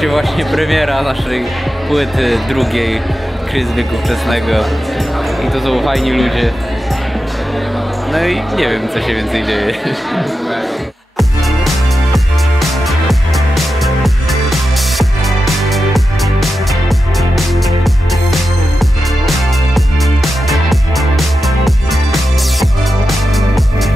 Się właśnie premiera naszej płyty drugiej Kryzys Wieku Wczesnego i to są fajni ludzie. No i nie wiem co się więcej dzieje.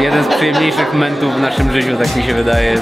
Jeden z przyjemniejszych momentów w naszym życiu, tak mi się wydaje.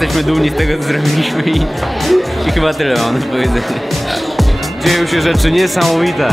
Jesteśmy dumni z tego, co zrobiliśmy i, i chyba tyle mam do powiedzenia. Dzieją się rzeczy niesamowite.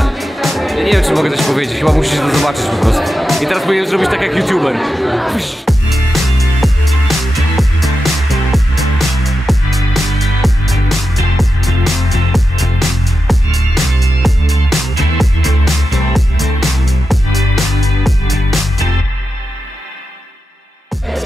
Ja nie wiem, czy mogę coś powiedzieć, chyba musicie to zobaczyć po prostu. I teraz powinienem zrobić tak jak youtuber.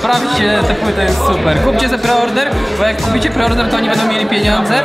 Sprawdźcie, ta płyta jest super. Kupcie za preorder, bo jak kupicie preorder, to oni będą mieli pieniądze,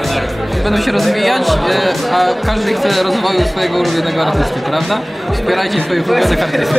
będą się rozwijać, e, a każdy chce rozwoju swojego ulubionego artysty, prawda? Wspierajcie swoich ulubionych artystów.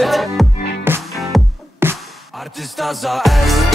Artysta za S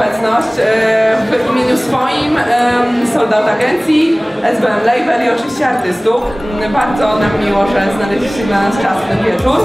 obecność e, w imieniu swoim, em, Sold Out Agencji, SBM Label i oczywiście artystów. Mm, Bardzo nam miło, że znaleźliście dla nas czas ten wieczór.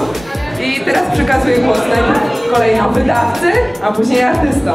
I teraz przekazuję głos najpierw kolejno wydawcy, a później artystom.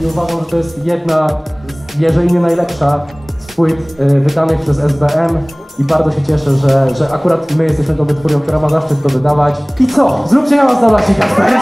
I uważam, że to jest jedna, z, jeżeli nie najlepsza z płyt y, wydanych przez SBM i bardzo się cieszę, że, że akurat my jesteśmy tą wytwórnią, która ma zaszczyt to wydawać. I co? Zróbcie na nas dla Kasper!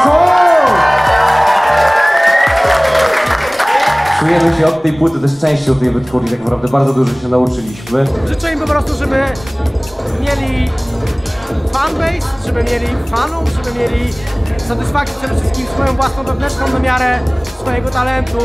Czujemy się od tej płyty też częścią tej wytwórni, tak naprawdę bardzo dużo się nauczyliśmy. Życzę im po prostu, żeby mieli fanbase, żeby mieli fanów, żeby mieli satysfakcję przede wszystkim swoją własną wewnętrzną na miarę swojego talentu.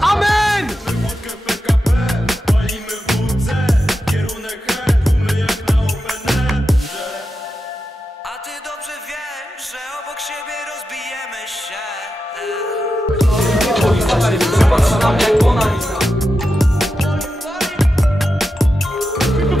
Amen!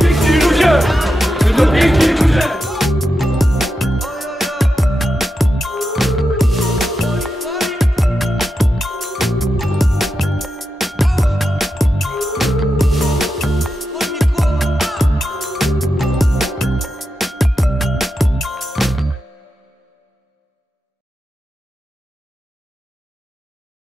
Piękni ludzie! Tylko piękni